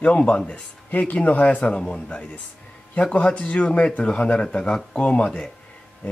4番です。平均の速さの問題です。180メートル離れた学校まで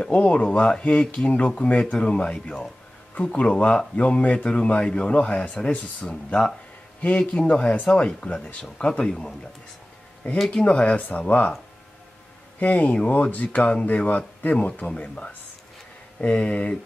往路は平均6メートル毎秒。袋は4メートル毎秒の速さで進んだ。平均の速さはいくらでしょうかという問題です。平均の速さは変異を時間で割って求めます、え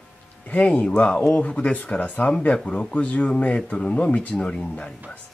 ー、変異は往復ですから360メートルの道のりになります、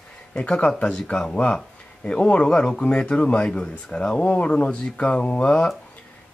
かかった時間は、往路が6メートル毎秒ですから往路の時間は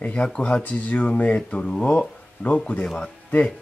180メートルを6で割って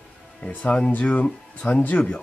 30 30秒。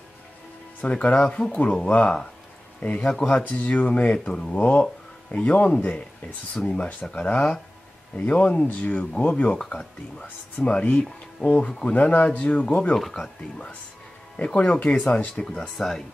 それから袋は180メートルを4で進みましたから45秒かかっています。つまり往復75秒かかっています。これを計算してください。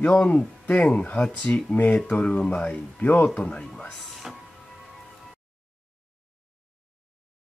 4.8メートル毎秒となります。